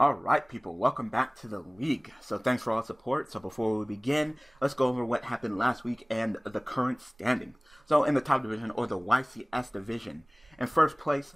All right, people, welcome back to the league. So, thanks for all the support. So, before we begin, let's go over what happened last week and the current standings. So, in the top division, or the YCS division, in first place,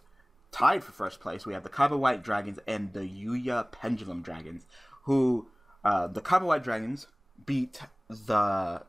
tied for first place, we have the Kaiba White Dragons and the Yuya Pendulum Dragons, who, uh, the Kaiba White Dragons beat the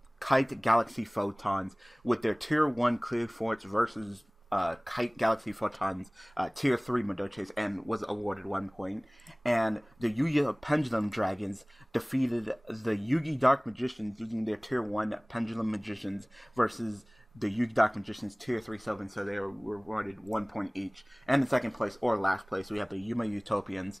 Kite Galaxy Photons with their Tier 1 Qliphorts versus uh, Kite Galaxy Photons uh, Tier 3 Madolches and was awarded one point. And the Yuya Pendulum Dragons defeated the Yugi Dark Magicians using their Tier 1 Pendulum Magicians versus the Yugi Dark Magicians Tier 3 Sylvan, so they were awarded one point each. And in second place, or last place, we have the Yuma Utopians,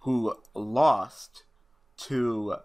who lost to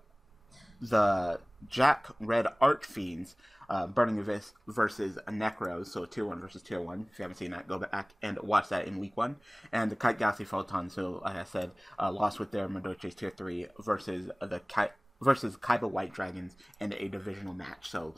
the Jack Red Archfiends, uh, Burning Abyss versus Nekroz, so tier 1 versus tier 1. If you haven't seen that, go back and watch that in week 1. And the Kite Galaxy Photon, so like I said, uh, lost with their Madolches tier 3 versus the Kite versus Kaiba White Dragons in a divisional match. So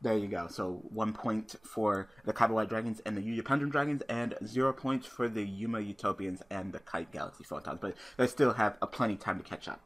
there you go. So one point for the Kaiba White Dragons and the Yuya Pendulum Dragons, and zero points for the Yuma Utopians and the Kite Galaxy Photons. But they still have a plenty time to catch up.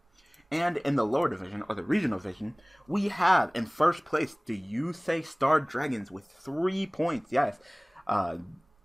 And in the lower division, or the regional division, we have in first place the Yusei Star Dragons with three points. Yes, uh,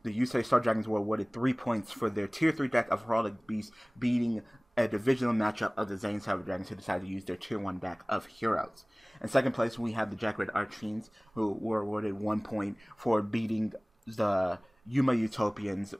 the Yusei Star Dragons were awarded three points for their Tier 3 deck of Heraldic Beast beating a divisional matchup of the Zane Cyber Dragons who decided to use their Tier 1 deck of Heroes. In second place, we have the Jack Red Archfiends who were awarded one point for beating the Yuma Utopians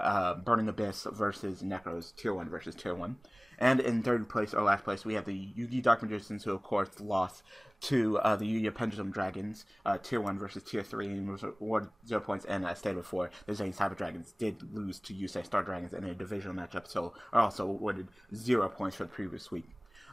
uh, Burning Abyss versus Nekroz, Tier 1 versus Tier 1. And in third place, or last place, we have the Yugi Dark Magicians, who of course lost to uh, the Yuya Pendulum Dragons, uh, Tier 1 versus Tier 3, and awarded 0 points. And as stated before, the Zane Cyber Dragons did lose to Yusei Star Dragons in a divisional matchup, so are also awarded 0 points for the previous week.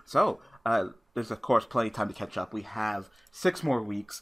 So, uh, there's of course plenty of time to catch up. We have six more weeks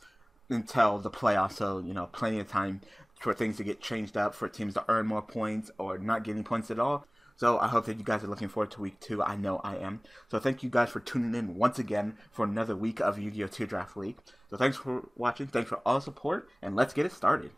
until the playoffs, so, you know, plenty of time for things to get changed up, for teams to earn more points or not getting points at all. So I hope that you guys are looking forward to week two. I know I am. So thank you guys for tuning in once again for another week of Yu-Gi-Oh! Tier Draft League. So thanks for watching. Thanks for all the support, and let's get it started.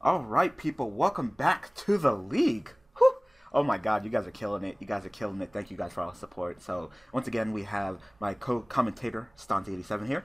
All right, people, welcome back to the league. Whew. Oh my God, you guys are killing it. You guys are killing it. Thank you guys for all the support. So once again, we have my co-commentator Stonzy87 here.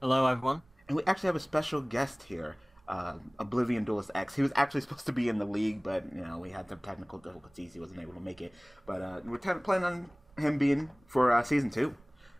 Hello, everyone. And we actually have a special guest here uh, Oblivion Duelist X. He was actually supposed to be in the league, but you know we had some technical difficulties. He wasn't able to make it. But uh, we're t- planning on him being for uh, season two.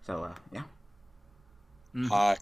So uh, yeah. Mm-hmm. Hi.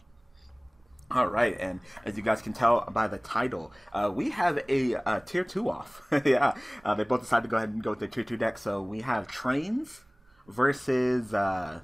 All right, and as you guys can tell by the title, uh, we have a uh, tier two off. yeah, uh, they both decided to go ahead and go with the tier two deck. So we have trains versus uh,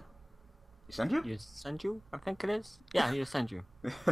Yosenju. Yosenju, I think it is. Yeah, Yosenju.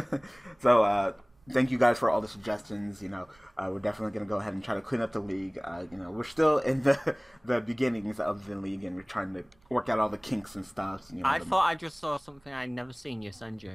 so uh, thank you guys for all the suggestions. You know, uh, we're definitely going to go ahead and try to clean up the league. Uh, you know, we're still in the the beginnings of the league, and we're trying to work out all the kinks and stuff. You know, I the... thought I just saw something I'd never seen you send you.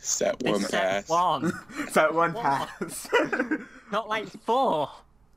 Set one it's pass. Set one. set one pass. Not like four.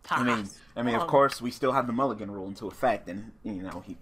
Pass. I mean, I mean, one. of course, we still have the mulligan rule into effect, and you know he.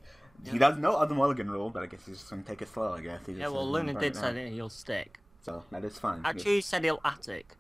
He doesn't know of the mulligan rule, but I guess he's just gonna take it slow. I guess. yeah, well, Luna did say that he'll stick. So that is fine. Actually, he said he'll attic.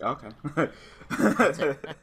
Okay.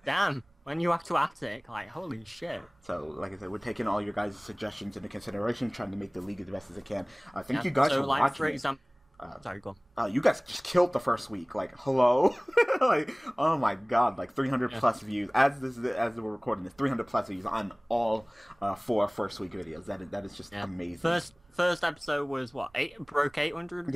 Damn. When you have to attic, like holy shit. So, like I said, we're taking all your guys' suggestions into consideration, trying to make the league as best as it can. I thank yeah, you guys so, for like, watching. For example, uh, Sorry, go on. Uh, you guys just killed the first week. Like, hello, like, oh my god, like 300 yeah. plus views. As this is, as we're recording this, 300 plus views on all uh, four first week videos. That is that is just yeah. amazing. First first episode was what eight broke 800 views?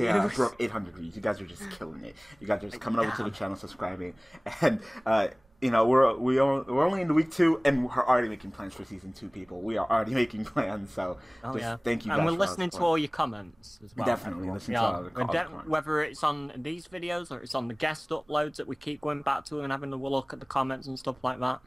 yeah broke 800 views. You guys are just killing it. You guys are just coming over to the channel subscribing and uh you know we're we are we're only in the week two and we're already making plans for season two people. We are already making plans so oh, just yeah. thank you and we're listening to all your comments as well. Definitely listening yeah, to all the comments. whether it's on these videos or it's on the guest uploads that we keep going back to and having a look at the comments and stuff like that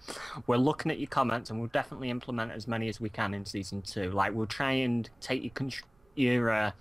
we're looking at your comments and we'll definitely implement as many as we can in season two. Like we'll try and take your your uh,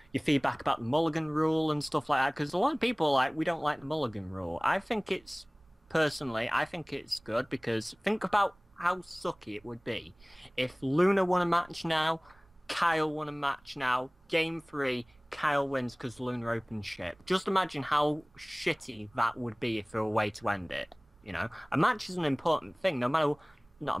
your feedback about the mulligan rule and stuff like that because a lot of people like we don't like the mulligan rule. I think it's personally, I think it's good because think about how sucky it would be if Luna won a match now, Kyle won a match now, game three, Kyle wins because Luna opens ship. Just imagine how shitty that would be if there were a way to end it. You know, a match is an important thing. No matter not a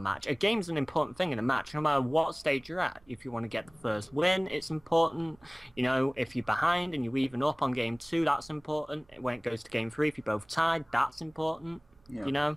match. A game's an important thing in a match, no matter what stage you're at. If you want to get the first win, it's important. You know, if you're behind and you're even up on game two, that's important. When it goes to game three, if you're both tied, that's important. Yeah. You know.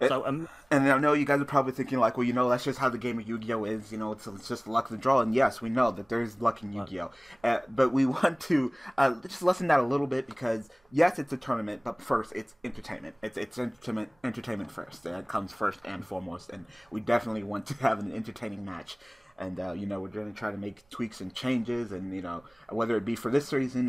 It- so um, And I know you guys are probably thinking like, well, you know, that's just how the game of Yu-Gi-Oh is. You know, it's, it's just luck of the draw. And yes, we know that there's luck in Yu-Gi-Oh. Uh, but we want to uh, just lessen that a little bit because yes, it's a tournament, but first it's entertainment. It's it's entertainment entertainment first. That comes first and foremost. And we definitely want to have an entertaining match. And uh, you know, we're going to try to make tweaks and changes, and you know, whether it be for this season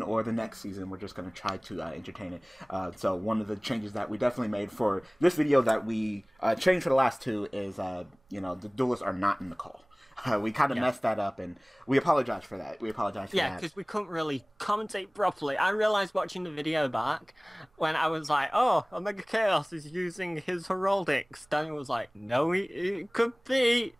or the next season, we're just going to try to uh, entertain it. Uh, so one of the changes that we definitely made for this video that we uh, changed for the last two is, uh, you know, the duelists are not in the call. Uh, we kind of Yeah. messed that up, and we apologize for that. We apologize for yeah, because we couldn't really commentate properly. I realized watching the video back when I was like, "Oh, Omega Chaos is using his heraldics." Daniel was like, "No, it, it could be.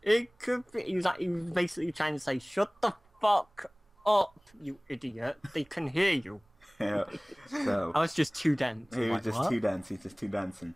It could be." He was like, he was basically trying to say, "Shut the fuck up, you idiot! They can hear you." Yeah. So I was just too dense. He was like, just "What?" too dense. He's just too dense, and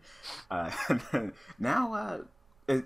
uh, now uh,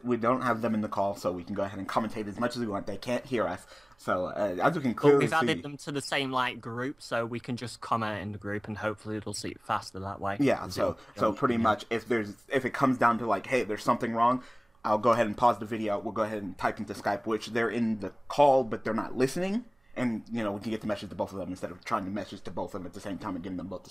we don't have them in the call, so we can go ahead and commentate as much as we want. They can't hear us, so uh, as we can But clearly we've see, added them to the same like group, so we can just comment in the group, and hopefully it'll see it faster that way. Yeah, So so pretty yeah. much, if there's if it comes down to like, hey, there's something wrong, I'll go ahead and pause the video. We'll go ahead and type into Skype, which they're in the call, but they're not listening. And you know we can get the message to both of them instead of trying to message to both of them at the same time and getting them both to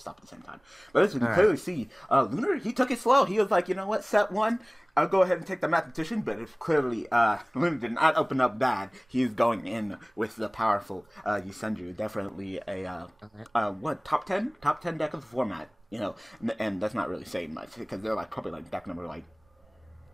stop at the same time. But as you can Alright. clearly see, uh, Lunar he took it slow. He was like, you know what, set one, I'll go ahead and take the mathematician. But if clearly uh, Lunar did not open up bad, he's going in with the powerful uh, Yosenju. Definitely a uh, uh, what top ten, top ten deck of the format. You know, and, and that's not really saying much because they're like probably like deck number like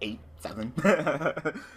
eight, seven.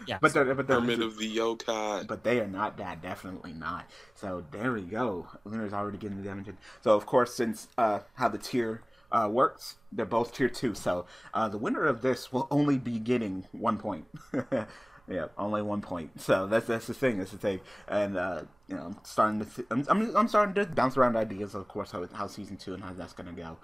Yeah. but they're but they're Hermit of the Yokai. but they are not bad, definitely not. So there we go. Lunar's already getting the damage. So of course, since uh, how the tier uh, works, they're both tier two. So uh, the winner of this will only be getting one point. yeah, only one point. So that's that's the thing. That's the thing. And uh, you know, I'm starting to th- I'm, I'm I'm starting to bounce around ideas. Of course, how how season two and how that's gonna go.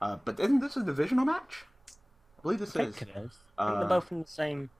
Uh, but isn't this a divisional match? I believe this I is. Think it is. I think Uh, they're both in the same.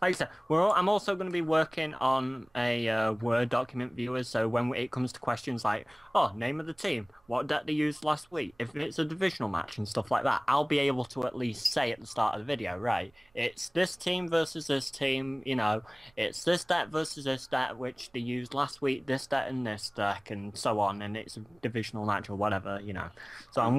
Like I said, we're all, I'm also going to be working on a uh, Word document viewer, so when it comes to questions like, oh, name of the team, what deck they used last week, if it's a divisional match and stuff like that, I'll be able to at least say at the start of the video, right, it's this team versus this team, you know, it's this deck versus this deck, which they used last week, this deck and this deck, and so on, and it's a divisional match or whatever, you know. So I'm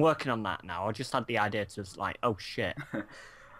working on that now. I just had the idea to just like, oh shit.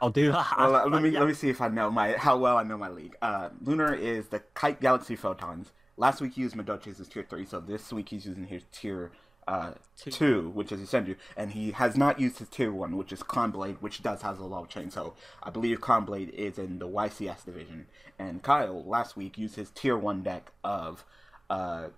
I'll do that. Well, uh, let me yeah. let me see if I know my how well I know my league. Uh, Lunar is the Kite Galaxy Photons. Last week he used Madolches as tier three, so this week he's using his tier uh, Two. two. which is Senju, and he has not used his tier one, which is Clown Blade, which does has a low chain. So I believe Clown Blade is in the YCS division. And Kyle last week used his tier one deck of uh,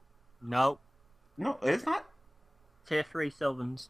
No, no, it's not. tier three Sylvans.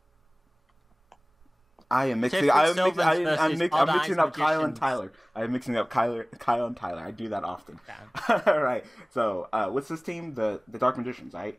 I am mixing. Tier I am, mix, I, Sylvans I'm, mix, I'm mixing Eyes up Kyle and Tyler. I'm mixing up Kyle, Kyle and Tyler. I do that often. All right. So, uh, what's this team? The the Dark Magicians, right?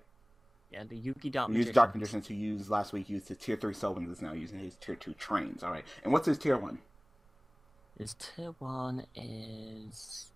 Yeah, the Yugi Dark He used Dark Magicians. Who used last week used his tier three Sylvans. Is now using his tier two trains. All right. And what's his tier one? His tier one is.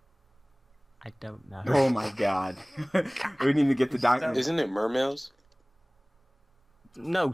I don't know. Oh my God. we need to get the Dark. Isn't it Mermails? No,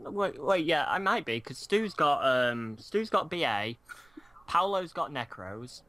wait, wait, yeah, I might be because Stu's got um, Stu's got BA, Paolo's got Nekroz,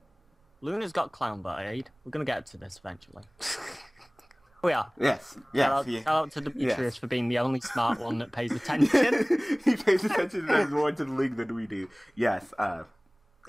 Luna's got Clown Blade. We're gonna get to this eventually. we are. Yes. Shout Yes. out, He, shout out to Demetrius Yes. for being the only smart one that pays attention. he pays attention to more to the league than we do. Yes. Uh,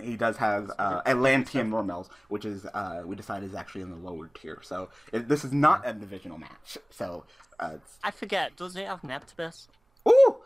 he does have uh, Atlantean Normals, which is uh, we decided is actually in the lower tier. So it, this is not a divisional match. So uh, I forget. Does it have Neptabyss? ooh,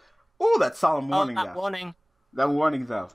ooh, that solemn Oh, warning that though. warning. That warning though.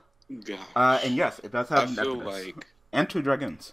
Gosh. Uh, and yes, it does I have feel Neptabyss. like and two dragoons.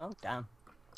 Oh damn.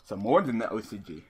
So more than the OCG.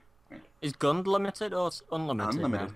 Is Gund limited or s- unlimited? now? Unlimited.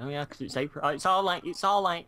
Oh yeah, because it's April. oh, It's all like it's all like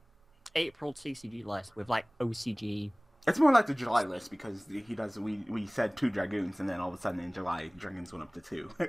April TCG list with like OCG. It's more like the July list because he does. We we said two dragoons, and then all of a sudden in July, dragoons went up to two.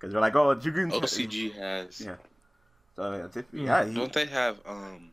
Because we're like, oh, dragoons. OCG has. Yeah. So it's- it- yeah, he, Don't they have um?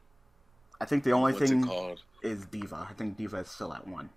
I think the only what's thing it called? is Diva. I think Diva is still at one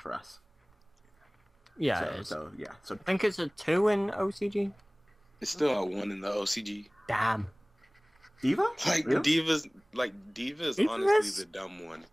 for us. Yeah, so, so yeah. So I think it's a two in OCG. It's still a one in the OCG. Damn. Diva? Like Really? Diva's like Diva's Diva's? honestly the dumb one.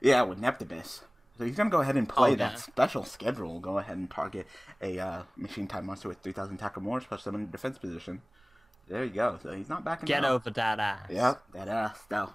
Yeah, with Neptabyss. So he's gonna go ahead and play Oh, that special schedule. Go ahead and target a uh, machine type monster with 3,000 attack or more, push them in defense position. There you go. So he's not backing up. Get down. over that ass. Yeah, that ass though.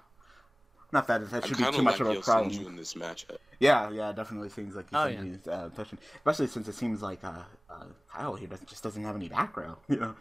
Not that that I should be kind too of much like of a he'll send problem. you in this matchup. Yeah, yeah, definitely seems like he's Oh, yeah. be uh, pushing, especially since it seems like uh, uh, Kyle here doesn't, just doesn't have any back row. You know,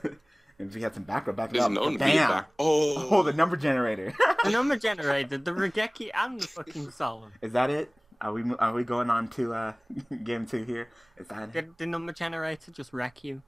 if he had some back row back it There's up, known to be a damn. back. Oh, Oh, the number generator. The number generator, the Regeki, and the fucking Solemn. Is that it? Are we are we going on to uh, game two here? Is that it? Did the number generator just wreck you?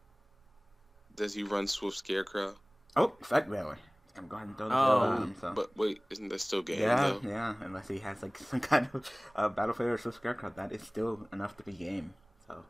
does he run Swift Scarecrow? Oh, effect veiler. I'm going to throw the Oh, him, so. But wait, isn't that still game yeah, though? yeah. Unless he has like some kind of uh, battlefield or some scarecrow, that is still enough to be game. So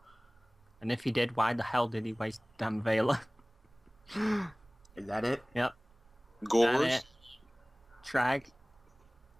And if he did, why the hell did he waste damn Veiler? is that it? Yep. Gorz? it. Trag.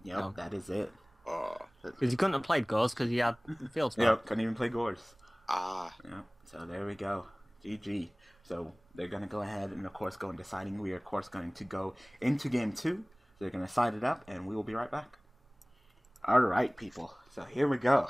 Yep, No. that is it. Oh, Because you couldn't have played Ghost because you had field spell. Yep, couldn't even play Gorz. ah, Yeah, so there we go. GG. So they're going to go ahead and, of course, go in deciding. We are, of course, going to go into game two. They're going to side it up, and we will be right back. All right, people. So here we go.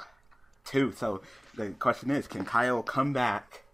Two. So the question is can Kyle come back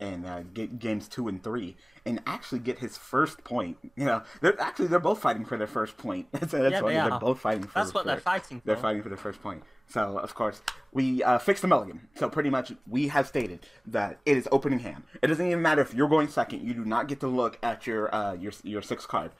and uh, get games two and three and actually get his first point? You know, they're actually they're both fighting for their first point. That's, that's Yeah, they They're both fighting for That's what for- they're fighting for. they're fighting for the first point. So, of course, we uh, fixed the mulligan. So, pretty much, we have stated that it is opening hand. It doesn't even matter if you're going second. You do not get to look at your uh, your your sixth card.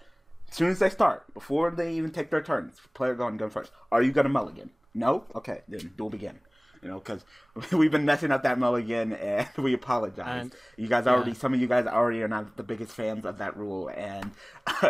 As soon as they start, before they even take their turns, player going gun first. Are you gonna mulligan? No. Okay, then duel begin. You know, because we've been messing up that mulligan, and we apologize. And- you guys already, yeah. some of you guys already are not the biggest fans of that rule, and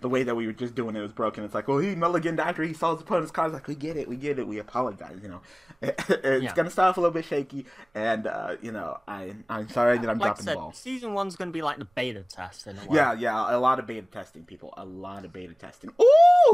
the way that we were just doing it was broken. It's like, well, he mulliganed after he saw his opponent's cards. Like, we get it, we get it, we apologize. You know, it's Yeah. gonna start off a little bit shaky, and uh, you know, I I'm sorry that I'm like dropping said, the ball. season one's going to be like the beta test in a way. Yeah, yeah, a lot of beta testing, people. A lot of beta testing. Ooh!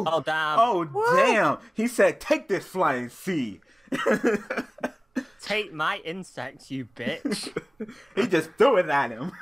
Oh, damn. Oh, damn! He said, "Take this flying C." Take my insects, you bitch. he just threw it at him.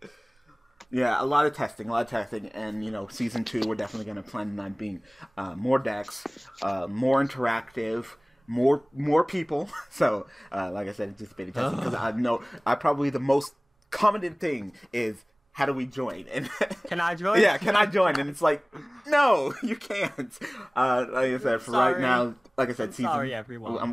yeah, a lot of testing, a lot of testing, and you know, season two, we're definitely going to plan on being uh, more decks, uh, more interactive, more more people. So, uh, like I said, it's just beta testing because I know I probably the most commented thing is how do we join and. Can I join? Yeah, can I join? And it's like, no, you can't. Uh, like I said, for right now, like I said, I'm season. sorry, everyone.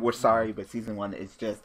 We're sorry, but season one is just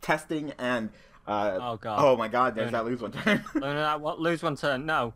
testing and. Uh, Oh, God. Oh my God! There's Luna. that lose one turn. Luna, I- what? Lose one turn. No.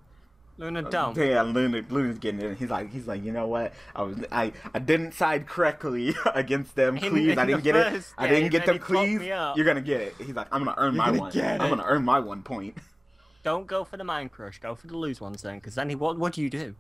Luna, don't. yeah, Luna, Luna's getting it. He's like, he's like, you know what? I was, I, I didn't side correctly against them In- in I didn't get it. I didn't get them please. fucked cleaves. me up. You're gonna get it. He's like, I'm gonna earn my gonna one. I'm gonna earn my one point. Don't go for the mind crush. Go for the lose ones then, because then he, what? What do you do?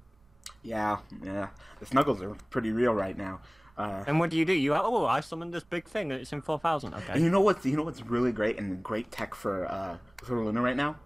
Yeah, yeah. The snuggles are pretty real right now. Uh, And what do you do? You oh, I summoned this big thing. and It's in four thousand. And Okay. you know what's you know what's really great and great tech for uh for Luna right now?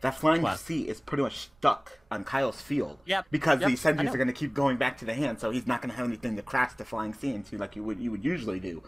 That flying What? C is pretty much stuck on Kyle's field. Yep, Because yep, the sentries are gonna keep going back to the hand, so he's not gonna have anything to crash the flying C into like you would you would usually do.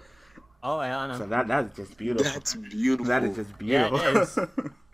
Oh yeah, I know. So that that is just beautiful. that's beautiful. that is just Yeah, it beautiful. is.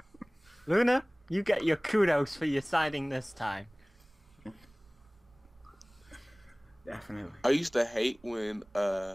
Luna, you get your kudos for your siding this time. Definitely. I used to hate when uh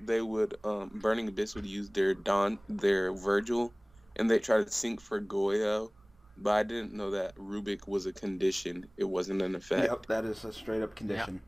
they would um Burning Abyss would use their Don their Virgil and they try to sync for Goyo, but I didn't know that Rubic was a condition. It wasn't an effect. Yep, that is a straight up condition.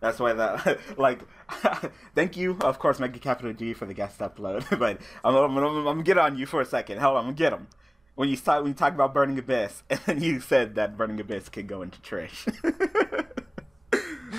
That's why that like thank you, of course, Mega Capital G for the guest upload. but I'm, I'm, I'm, I'm gonna get on you for a second. Hold on, I'm gonna get him. When you talk when you talk about Burning Abyss, and then you said that Burning Abyss could go into Trish.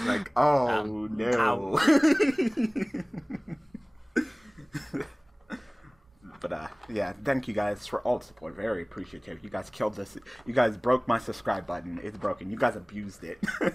Like, oh Um, no. But uh, yeah, thank you guys for all the support. Very appreciative. You guys killed this. You guys broke my subscribe button. It's broken. You guys abused it.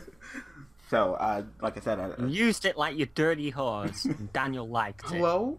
so, uh, like I said, uh, used it like your dirty and Daniel liked it. hello.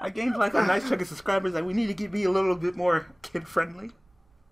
I gained like a nice chunk of subscribers. Like, we need to get me a little bit more kid friendly.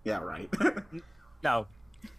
Yeah, right. No,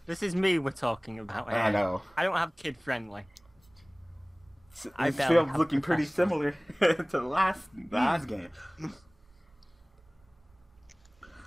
this is me we're talking about. I know. I don't have kid friendly. I this have looking pretty similar to the last the last game.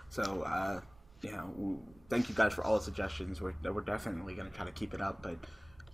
So, uh, you know, thank you guys for all the suggestions. We're we're definitely gonna try to keep it up, but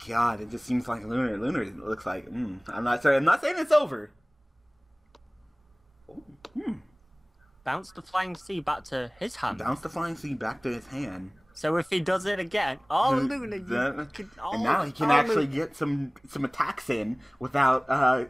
God, it just seems like Lunar. Lunar looks like. Mm, I'm not saying. I'm not saying it's over. Ooh, hmm. Bounce the flying C back to his hand. Bounce the flying sea back to his hand. So if he does it again, oh Then- Luna, you then- can, oh, and now he can oh, actually Luna. get some some attacks in without uh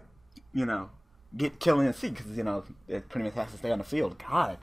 you know get killing a sea because you know it pretty much has to stay on the field. God,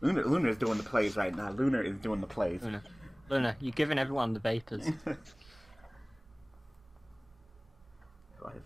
Lunar Lunar is doing the plays right now. Lunar is doing the plays. Luna, Luna, you're giving everyone the vapors.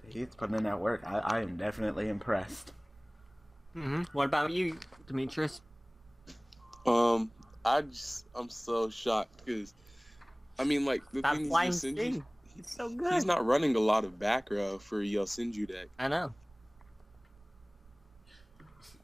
He's putting in that work. I, I am definitely impressed. hmm What about you, Demetrius? Um, I just I'm so shocked because, I mean, like the That thing is, flying Yosenju, C, it's so good. he's not running a lot of back row for Yosenju deck. I know.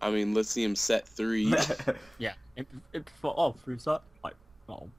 I mean, let's see him set three. Yeah. If, if for oh, is that like oh,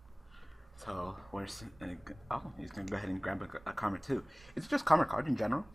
so where's uh, oh he's gonna go ahead and grab a, a karma too. Is it just karma card in general?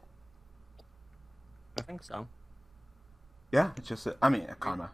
I think so. Yeah, it's just a, I mean a karma.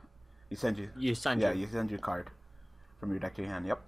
You send you You send yeah you. you send your card from your deck to your hand. Yep.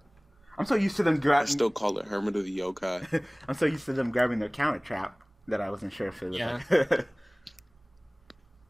I'm so used to them grabbing. I still call it Hermit of the Yokai. I'm so used to them grabbing their counter trap that I wasn't sure if it was Yeah. like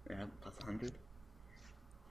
Yeah, plus 100.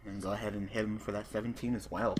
And go ahead and hit him for that 17 as well.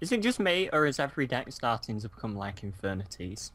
Is it just me, or is every deck starting to become like Infernities?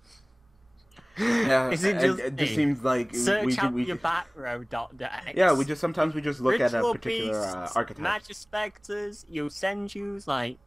Yeah, Is it it, just it just seems like Search we, out we, your back row dot decks. Yeah, we just sometimes we just look at a Ritual particular uh, archetype. Magic specters, you'll send you like Yeah.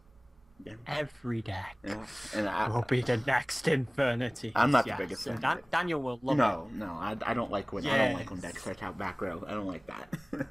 Every deck. Yeah, and I, Will be the next Infernity. I'm not the biggest fan. Dan- Daniel will love it. no, no, I, I don't like when I don't like when decks search out back row. I don't like that.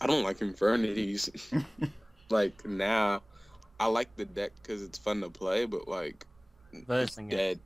I don't like Infernities. like now, I like the deck because it's fun to play, but like, it's dead. it.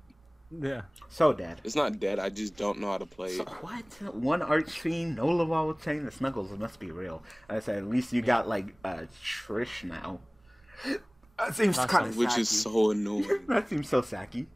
Yeah. so dead. It's not dead. I just don't know how to play So, it. what? One Archfiend, no Laval chain, the Snuggles must be real. I said, at least you got like uh, Trish now. That seems That's kind of which is so annoying. that seems so sacky.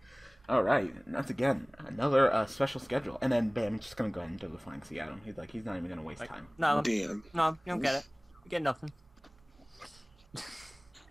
All right, and that's again another uh, special schedule, and then bam, he's just gonna go ahead and do the flying sea at him. He's like, he's not even gonna waste Like, time. No, Damn. no, you don't get it. You get nothing.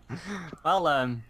well, um,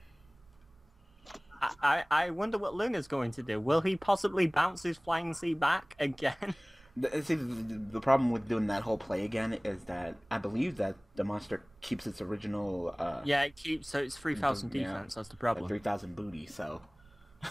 I, I I wonder what Luna's going to do. Will he possibly bounce his flying sea back again? The, see, the, problem with doing that whole play again is that I believe that the monster keeps its original uh, yeah, it keeps so it's three thousand Yeah. defense. That's the problem. three thousand booty. So,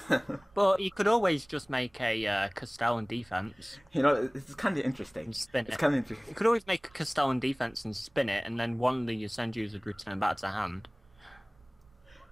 But you could always just make a uh, Castellan defense you know, it's kind of interesting. and spin It's kind of interesting. You could always make a Castellan defense and spin it, and then one of the Yosenjus would return back to hand.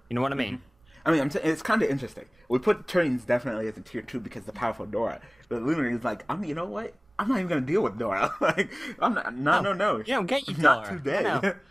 You know what I mean? I mean, I'm t- it's kind of interesting. We put Trains definitely as a tier two because the powerful Dora, but Lunar is like, I'm. You know what? I'm not even gonna deal with Dora. like, I'm not. No, no, no. You don't get your not Dora. today. No.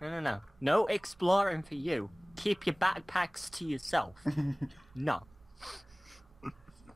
No, no, no. No exploring for you. Keep your backpacks to yourself. no.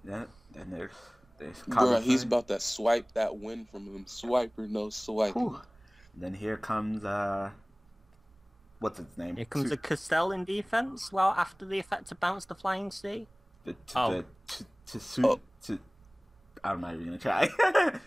yeah, and there's there's. Bruh, Kaga he's about to swipe that win from him. Swipe or no swipe. Whew. Then here comes uh, what's its name? Here comes Su- a Castellan defense. Well, after the effect to bounce the flying sea. to, to, oh. the, to, to, su- Oh. to I'm not even gonna try.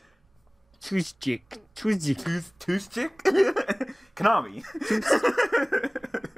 Tuzjik. Tuzjik. Tooth Tooth? Konami.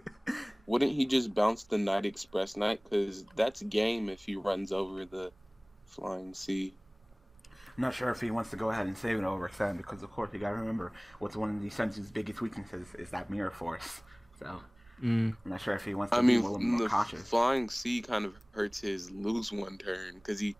Wouldn't he just bounce the Night Express Knight? Because that's game if he runs over the Flying Sea. I'm not sure if he wants to go ahead and save it over extend because of course you gotta remember what's one of the Sensu's biggest weaknesses is that mirror force. So Mm. I'm not sure if he wants to I be mean, a little more the cautious. Flying Sea kind of hurts his lose one turn because he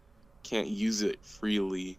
can't use it freely.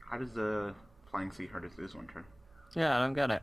How does the flying sea hurt his lose one turn? Yeah, I don't get it.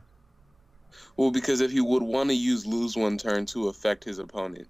Well, because if he would want to use lose one turn to affect his opponent,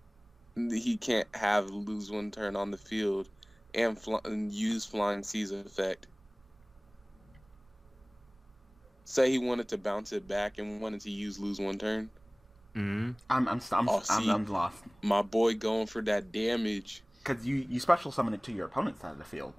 he can't have lose one turn on the field and, fly- and use Flying Sea's effect. Say he wanted to bounce it back and wanted to use lose one turn. Mm. I'm I'm I'm, Oh, I'm. I'm lost My boy going for that damage. Because you you special summon it to your opponent's side of the field.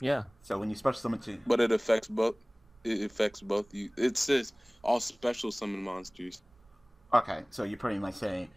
Yeah. So when you special summon to But it affects both. It affects both you. It says all special summon monsters. okay, so you're pretty much saying,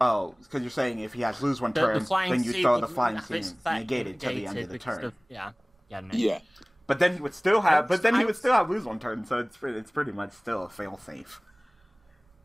Oh, because you're saying if he has lose one The, turn, the then you throw the flying it's seed that negated to the end of the turn. of- yeah, yeah, no. Yeah. But then he would still have. But then he would still have lose one turn, so it's pretty, it's pretty much still a fail safe.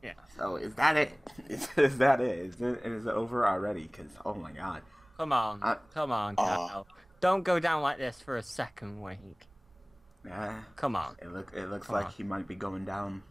Yeah. So is that it? Is, is that it? Is it is it over already? Because oh my god. Come on, I- come on, Aw. Kyle. Don't go down like this for a second week. Yeah. Come on. It look it looks Come like on. he might be going down.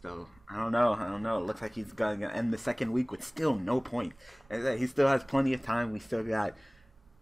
So I don't know. I don't know. It looks like he's going to end the second week with still no point. As I said, He still has plenty of time. We still got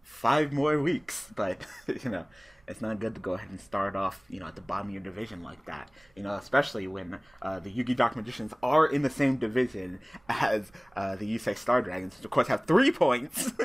five more weeks, but you know. It's not good to go ahead and start off, you know, at the bottom of your division like that. You know, especially when uh, the Yugi Dark Magicians are in the same division as uh, the Yusei Star Dragons, which of course have three points.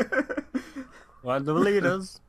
Well, the leaders.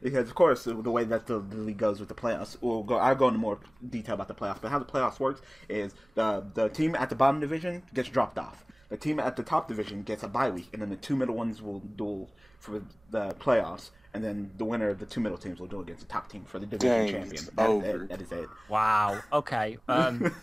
Because of course the way that the, the league goes with the playoffs, we'll go. I'll go into more detail about the playoffs. But how the playoffs works is the the team at the bottom division gets dropped off. The team at the top division gets a bye week, and then the two middle ones will duel for the playoffs. And then the winner of the two middle teams will duel against the top team for the division Dang, champion. it's That is over. it. That is it. Wow. Okay. Um,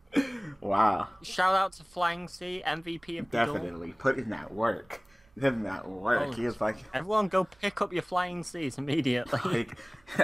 wow, shout out to Flying Sea, MVP of the duel. definitely put in that work. Put in that work. Oh. He was like, Everyone, go pick up your Flying Seas immediately. like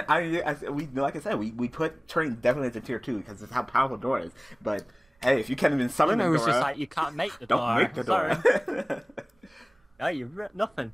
I, I we like I said we, we put train definitely to tier two because it's how powerful Dora is. But hey, if you can't even summon Luna was Dora, just like, you can't make the don't door. make the door. Sorry. Oh, you re- nothing.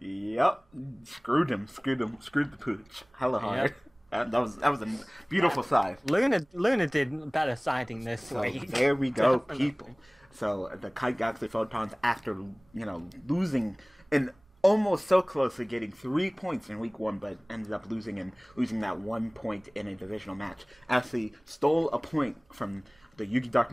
yep, screwed him, screwed him, screwed the pooch. Hella hard. That, that was that was a beautiful side. Luna, Luna did better siding this So week. there we go, people. So the Kite Galaxy Photons, after you know losing and almost so close to getting three points in week one, but ended up losing and losing that one point in a divisional match, actually stole a point from the Yugi Dark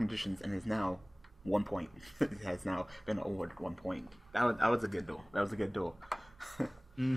Magicians and is now one point. has now been awarded one point. That was that was a good duel. That was a good duel.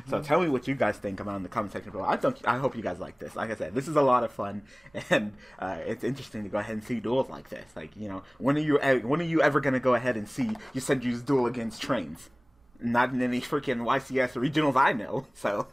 So tell me what you guys think about in the comment section below. I think I hope you guys like this. Like I said, this is a lot of fun, and uh, it's interesting to go ahead and see duels like this. Like you know, when are you when are you ever gonna go ahead and see you said you duel against trains? Not in any freaking YCS regionals I know. So,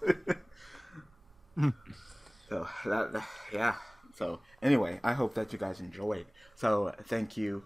so that, that- yeah. So anyway, I hope that you guys enjoyed. So thank you,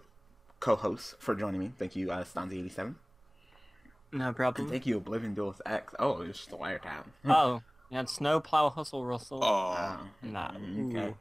co-hosts, for joining me. Thank you, uh, Stonzy87. No And problem. thank you, Oblivion Duelist X. Oh, it's just the Wiretown. Oh, you had Snowplow Hustle Russell. Oh, Wow. Nah. Mm,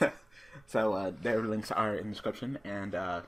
Okay. so uh, their links are in the description, and uh,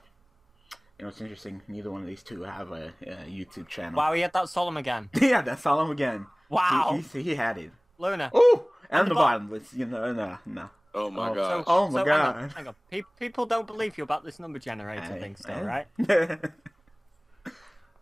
you know it's interesting. Neither one of these two have a, a YouTube channel. Wow, he had that solemn again. yeah, that Solemn again. Wow. He, he, he had it. Luna. Ooh, and the the bo- bottom was you know no no. oh my Oh, god. Oh my so, hang on, God. Hang on. Pe- people don't believe you about this number generator Hey, thing still, hey. right?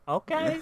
Okay.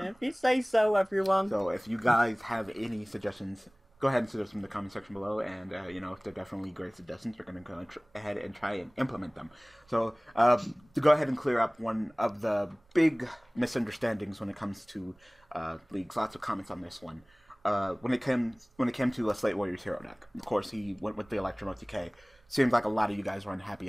if you say so, everyone. so if you guys have any suggestions, go ahead and suggest them in the comment section below. And uh, you know if they're definitely great suggestions, we're gonna go ahead and try and implement them. So uh, to go ahead and clear up one of the big misunderstandings when it comes to uh, leagues. Lots of comments on this one. Uh, when it came when it came to a Slate Warriors hero deck, of course he went with the Electrum OTK. Seems like a lot of you guys were unhappy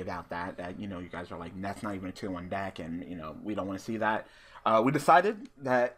about that. That you know you guys are like that's not even a two one deck, and you know we don't want to see that. Uh, we decided that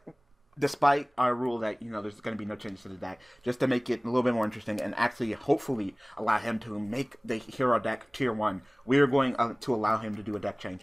despite our rule that you know there's going to be no changes to the deck, just to make it a little bit more interesting and actually hopefully allow him to make the hero deck tier one, we are going uh, to allow him to do a deck change.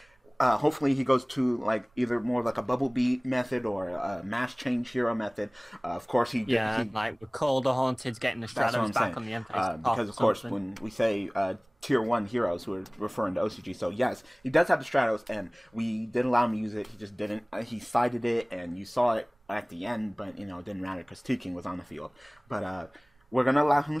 Uh, hopefully he goes to like either more like a bubble beat method or a mass change hero method. Uh, of course he yeah, he, like with Cold the Haunted getting the Stratos back saying. on the M Uh, because of course, when we say uh, tier one heroes, we're referring to OCG. So yes, he does have the Stratos, and we didn't allow him to use it. He just didn't. Uh, he cited it, and you saw it at the end, but you know it didn't matter because T-King was on the field. But uh, we're gonna allow him the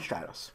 Stratos.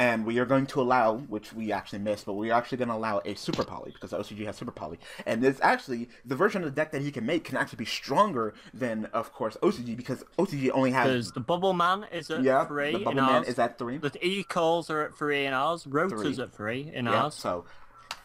And we are going to allow, which we actually missed, but we're actually going to allow a Super Poly because OCG has Super Poly. And it's actually the version of the deck that he can make can actually be stronger than, of course, OCG because OCG only has Because the Bubble Man is at yeah, three the Bubble Man ours. is at three. The E-Calls are at three in ours. Rota's Three. at three in Yeah, ours. so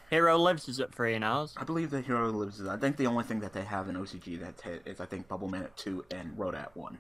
Hero Lives is at three in ours. I believe the hero lives. Is. I think the only thing that they have in OCG that's hit is I think Bubble Man at two and Rota at one.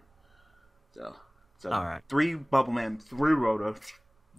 So, so Alright. three Bubble Man, three Rota,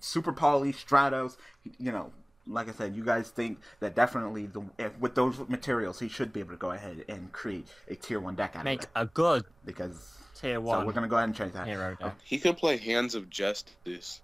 Super Poly, Stratos. You know, like I said, you guys think that definitely the if, with those materials he should be able to go ahead and create a tier one deck out Make of it Make a good because. tier one. So one we're gonna go ahead and change that. hero deck. He could play Hands of Justice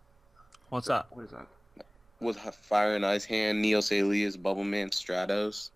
What's that? what is that? With Fire and Ice Hand, Neos Alias, Bubble Man, Stratos.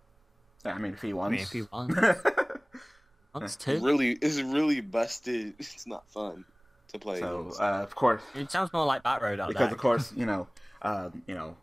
I mean, if he wants. I mean, if he wants, wants to. Really, it's really busted. It's not fun to play. so, uh, of course, It sounds more like Bat Road out because there. of course, you know, um, you know,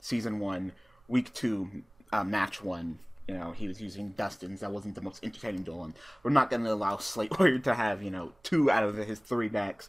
season one, week two, uh, match one. You know, he was using Duston's. That wasn't the most entertaining duel. And we're not going to allow Slate Warrior to have, you know, two out of his three decks.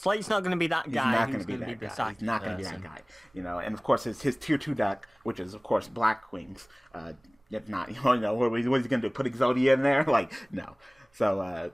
Slate's not going to be that guy. He's not going to be that guy. He's not going to be that guy. You know, and of course his his tier two deck, which is of course Black Wings. Uh, if not, you know, what, what is he going to do? Put Exodia in there? Like, no. So, uh,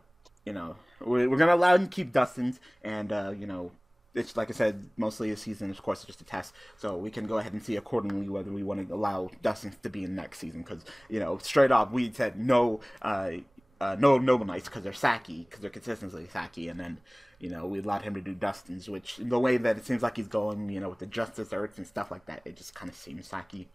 you know, we're, we're going to allow him to keep Duston's, and uh, you know, it's like I said, mostly a season, of course, it's just a test. So we can go ahead and see accordingly whether we want to allow Duston's to be in next season. Because you know, straight off, we said no, uh, uh, no Noble Knights because they're sacky, because they're consistently sacky, and then you know we allowed him to do Duston's, which the way that it seems like he's going, you know, with the Justice Earths and stuff like that, it just kind of seems sacky.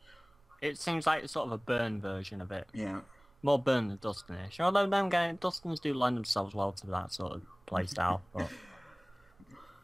It seems like it's sort of a burn version of it. Yeah. More burn than Dustinish. Although them guys, Dustons do lend themselves well to that sort of playstyle. But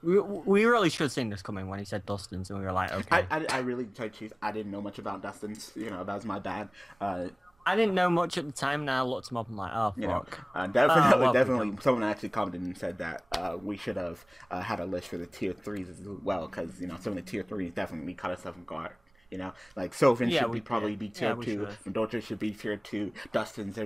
we, we really should have seen this coming when he said Dustons, and we were like, okay. I, I, I really tell you the truth, I didn't know much about Duston's. You know, that was my bad. Uh, I didn't know much at the time. Now I looked him up and like, oh fuck. you know, uh, definitely, well, definitely. Someone actually commented and said that uh, we should have uh, had a list for the tier threes as well, because you know some of the tier threes definitely caught us off guard. You know, like Sylvan Yeah, should we be probably did. be tier we two, should've. Should be tier two, Duston's their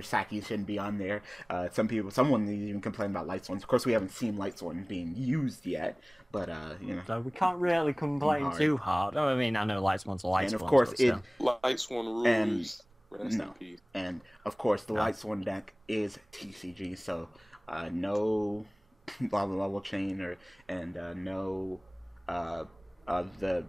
Saki shouldn't be on there. Uh, some people, someone even complained about Light Sworns. Of course, we haven't seen Light Sworn being used yet, but uh, you know, So we can't really complain Hard. too hard. Oh, I mean, I know Lights one's a Lights and of course it still. Light Sworn rules. and- Rest no. in peace. And of course, the No. Light Sworn deck is TCG, so uh, no blah blah level chain or and uh, no uh, uh, the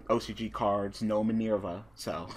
OCG cards, no Minerva. So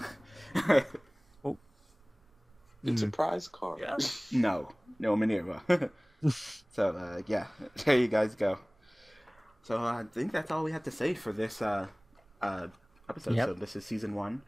It's Mm. a prize card. Yeah. no, no Minerva. so uh, yeah, there you guys go. So uh, I think that's all we have to say for this uh, uh, episode. Yep. So this is season one,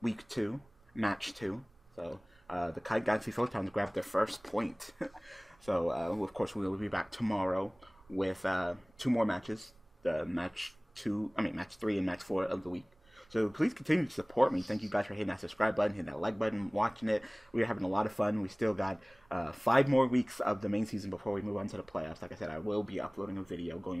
week two, match two. So uh, the Kite Galaxy Photons grabbed their first point. so uh, of course we will be back tomorrow with uh, two more matches. The match two, I mean match three and match four of the week. So please continue to support me. Thank you guys for hitting that subscribe button, hitting that like button, watching it. We're having a lot of fun. We still got uh, five more weeks of the main season before we move on to the playoffs. Like I said, I will be uploading a video going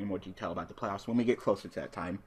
in more detail about the playoffs when we get closer to that time.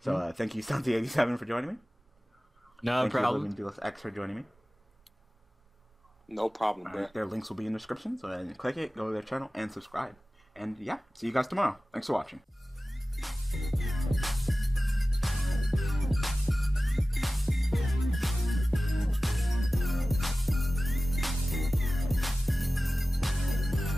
So uh, thank you, Stonzy87, for joining me. No thank you, problem. Logan Duelist X, for joining me. No problem, right, their links will be in the description, so uh, click it, go to their channel, and subscribe. And yeah, see you guys tomorrow. Thanks for watching.